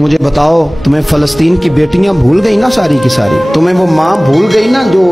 मुझे बताओ, तुम्हें फलस्तीन की बेटियाँ भूल गई ना सारी की सारी? तुम्हें वो माँ भूल गई ना जो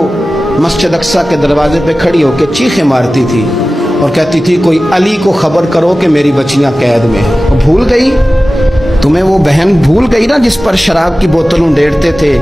मस्जिद अक्सा के दरवाजे पे खड़ी होकर चीखें मारती थी और कहती थी, कोई अली को खबर करो कि मेरी बच्चियाँ कैद में हैं। भूल गई? तुम्हें वो बहन भूल गई ना जिस पर शराब की बोतल उंडेड़ते थे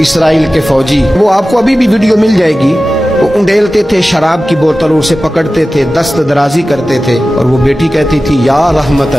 इसराइल के फौजी? वो आपको अभी भी वीडियो मिल जाएगी। वो उंडेलते थे, शराब की बोतल उसे पकड़ते थे, दस्त दराजी करते थे और वो बेटी कहती थी, या रहमत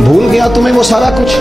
भूल गया तुम्हें वो सारा कुछ?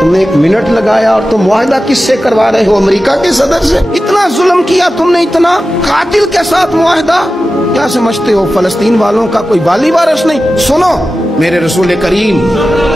तुमने एक मिनट लगाया और तुम वायदा किससे करवा रहे हो? अमेरिका के सदर से। इतना जुल्म किया तुमने, इतना कातिल के साथ मुआहदा क्या समझते हो, फलस्तीन वालों का कोई वाली वारस नहीं? सुनो, मेरे रसूल करीम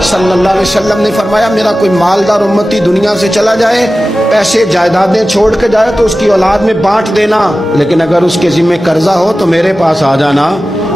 सल्लल्लाहु अलैहि वसल्लम ने फरमाया, मेरा कोई मालदार उम्मती दुनिया से चला जाए, पैसे, जायदादें छोड़ के जाए तो उसकी औलाद में बांट देना। लेकिन अगर उसके जिम्मे कर्जा हो तो मेरे पास आ जाना।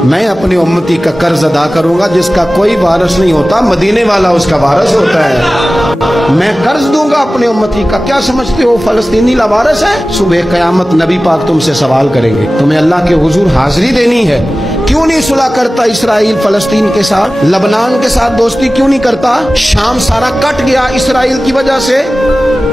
मैं अपनी उम्मती का कर्ज अदा करूँगा, जिसका कोई वारस नहीं होता, मदीने वाला उसका वारस होता है। मैं कर्ज दूँगा अपने उम्मती का। क्या समझते हो? फलस्तीनी लवारस है? सुबह कयामत नबी पाक तुमसे सवाल करेंगे। तुम्हें अल्लाह के हुजूर हाजिरी देनी है। क्यों नहीं सुलह करता इसराइल फलस्तीन के साथ? लबनान के साथ दोस्ती क्यों नहीं करता? शाम सारा कट गया इसराइल की वजह से।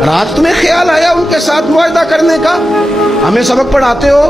रात तुम्हें ख्याल आया उनके साथ मुआदा करने का? हमें सबक पढ़ाते हो?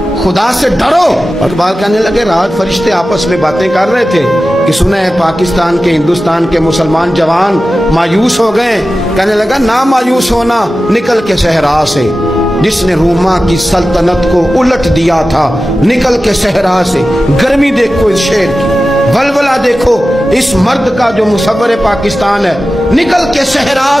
खुदा से डरो। बात कहने लगे, रात फरिश्ते आपस में बातें कर रहे थे कि सुने है पाकिस्तान के, हिंदुस्तान के मुसलमान जवान मायूस हो गए। कहने लगा, ना मायूस होना, निकल के सहरा से। जिसने रूमा की सल्तनत को उलट दिया था, निकल के सहरा से गर्मी देखो इस शेर की। बलबला देखो, इस मर्द का जो मुसवर पाकिस्तान है, निकल के सहरा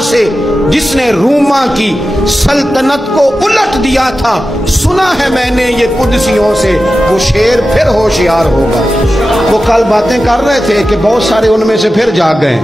से जिसने रूमा की सल्तनत को उलट दिया था, सुना है मैंने ये कुदसियों से, वो शेर फिर होशियार होगा। वो कल बातें कर रहे थे कि बहुत सारे उनमें से फिर जाग गए।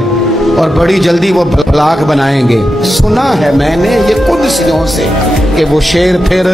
और बड़ी जल्दी वो ब्लाक बनाएँगे। सुना है मैंने ये खुद सिरों से कि वो शेर फिर,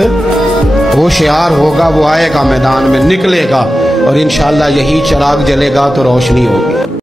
वो होशियार होगा, वो आएगा मैदान में, निकलेगा और इन यही चराग जलेगा तो रोशनी होगी।